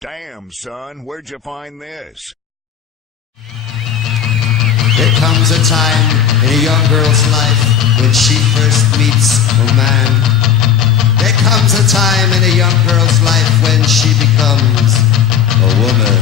Damn, son, where'd you find this? There comes a time in a young girl's life when she first meets a man. There comes a time in a young girl's life when she becomes a woman.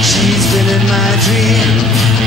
She's been in my dreams.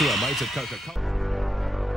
to our mates at Coca Cola.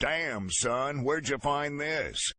Damn, son, where'd you find this?